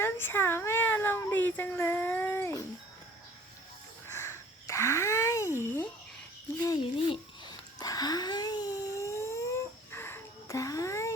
น้ำฉาแม่อารมณ์ดีจังเลยไทยแม่อยู่นี่ไทยไทย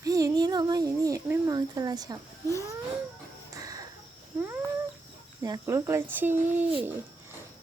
แม่อยู่นี่ลูกแม่อยู่นี่ไม่มองโทรศัพท์อยากลุกละชี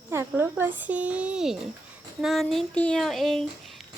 อยากลุกละชีนอนนิดเดียวเอง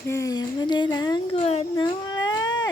แม่ยังไม่ได้ล้างขวดน้ำเล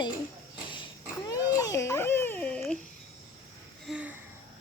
ย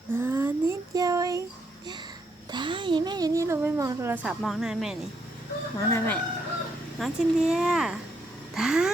นอนนิ ดเดียวเองได้แม่อยู่นี่เราไม่มองโทรศัพท์มองหน้าแม่นี่มองหน้าแม่น้องจินเดียได้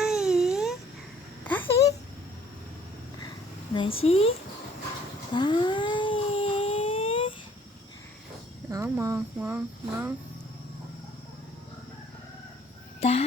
ได้ไหนชี้ได้อ๋อมองมองมองได้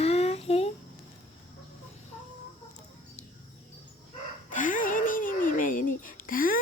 นี่นี่นี่แม่อยู่นี่ได้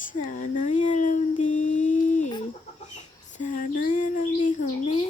สาวน้อยอารมณ์ดี สาวน้อยอารมณ์ดีของแม่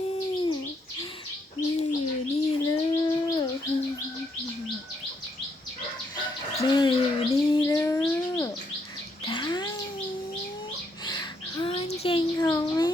แม่อยู่นี่ลูกแม่อยู่นี่ลูกได้คนเก่งของแม่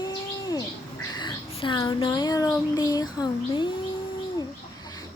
สาวน้อยอารมณ์ดีของแม่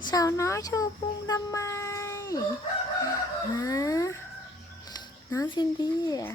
สาวน้อยโชว์พุงทำไมฮะน้องซินดี้อะ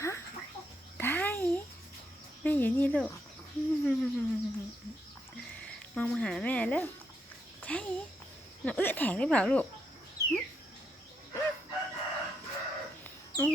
ฮะ ได้ แม่อยู่นี่ลูกมองมาหาแม่แล้วใช่หนูเอื้อแถงหรือเปล่าลูก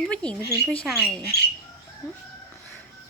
ผู้หญิงจะเป็นผู้ชาย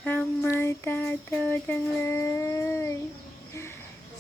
ทำไมตาโตจังเลย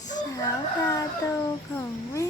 สาวตาโตของแม่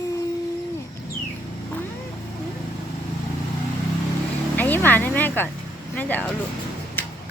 อันนี้หวานให้แม่ก่อน แม่จะเอาลูก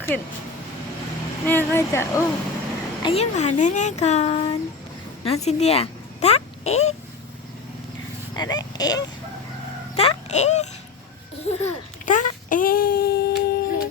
ขึ้น แม่ก็จะอุ้มอันนี้หวานให้แม่ก่อนน้องซินเดียตาเอ๊ะอะไรเอ๊ะตาเอ๊ะตาเอ๊ะ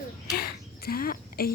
ตาเอ๊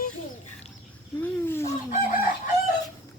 ะ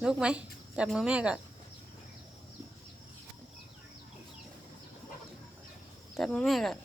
ลุกไหมจับมือแม่ก่อนจับมือแม่ก่อน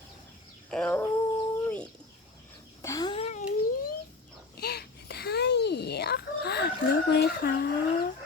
โอ้ยไทยไทย ลูกไหมคะ